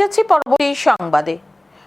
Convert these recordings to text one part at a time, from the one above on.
যাচ্ছি পরবর্তী সংবাদে।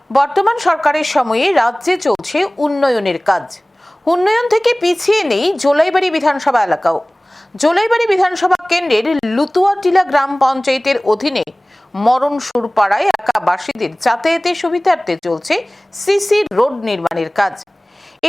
বর্তমান সরকারের সময়ে রাজ্যে চলছে উন্নয়নের কাজ। উন্নয়ন থেকে পিছিয়ে নেই জোলাইবাড়ি বিধানসভা এলাকাও। জোলাইবাড়ি বিধানসভা কেন্দ্রের লুতুয়াটিলা গ্রাম পঞ্চায়েতের অধীনে মরণ সুরপাড়ায় এলাকাবাসীদের যাতায়াতের সুবিধার্থে চলছে সিসি রোড নির্মাণের কাজ।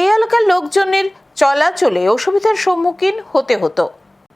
এই এলাকার লোকজনের চলাচলে অসুবিধার সম্মুখীন হতে হতো।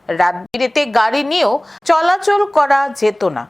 রাত বিরেতে গাড়ি নিয়েও চলাচল করা যেত না।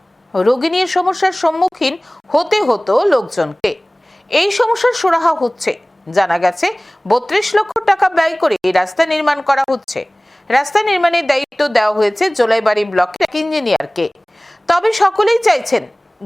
রোগী নিয়ে সমস্যার সম্মুখীন হতে হতো লোকজনকে। এই সমস্যার সুরাহা হচ্ছে। জানা গেছে, বত্রিশ লক্ষ টাকা ব্যয় করে এই রাস্তা নির্মাণ করা হচ্ছে। রাস্তা নির্মাণের দায়িত্ব দেওয়া হয়েছে জোলাইবাড়ি ব্লকের এক ইঞ্জিনিয়ারকে। তবে সকলেই চাইছেন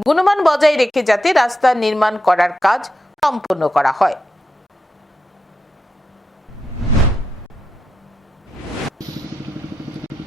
গুণমান বজায় রেখে যাতে রাস্তা নির্মাণ করার কাজ সম্পূর্ণ করা হয়।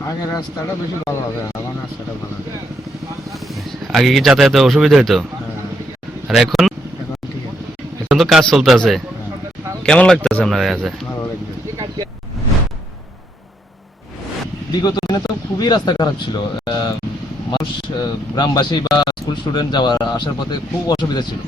আগে রাস্তাটা বেশি ভালো হবে এখন রাস্তাটা ভালো হবে আগে কি যাতায়াতে অসুবিধা হতো আর এখন? এখন তো কাজ চলতে আছে হ্যাঁ, কেমন লাগতেছে আপনার কাছে? বিগত দিনে তো খুবই রাস্তা খারাপ ছিল। মানুষ গ্রামবাসী বা স্কুল স্টুডেন্ট যাওয়ার আসার পথে খুব অসুবিধা ছিল।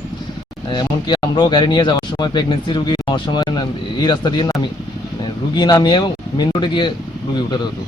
এমনকি আমরাও গাড়ি নিয়ে যাওয়ার সময় প্রেগনেন্সি রুগী নেওয়ার সময় এই রাস্তা দিয়ে নামি মানে রুগী নামিয়ে মেন রোডে গিয়ে রুগী উঠাতে হতো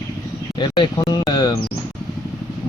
এটা এখন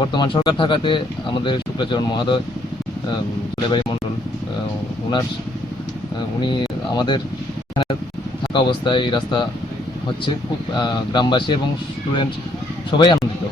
বর্তমান সরকার থাকাতে আমাদের শুক্রাচরণ মহোদয় জুলেবাড়ি মণ্ডল ওনার উনি আমাদের এখানে থাকা অবস্থায় এই রাস্তা হচ্ছে। খুব গ্রামবাসী এবং স্টুডেন্ট সবাই আনন্দিত।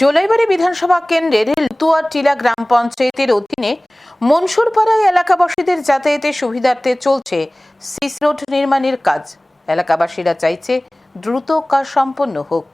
জোলাইবাড়ি বিধানসভা কেন্দ্রের লুতুয়াটিলা গ্রাম পঞ্চায়েতের অধীনে মনসুরপাড়ায় এলাকাবাসীদের যাতায়াতের সুবিধার্থে চলছে সিস রোড নির্মাণের কাজ। এলাকাবাসীরা চাইছে দ্রুত কাজ সম্পন্ন হোক।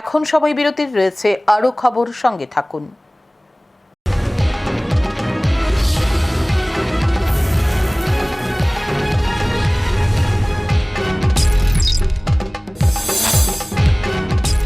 এখন সময় বিরতির রয়েছে আরও খবর সঙ্গে থাকুন।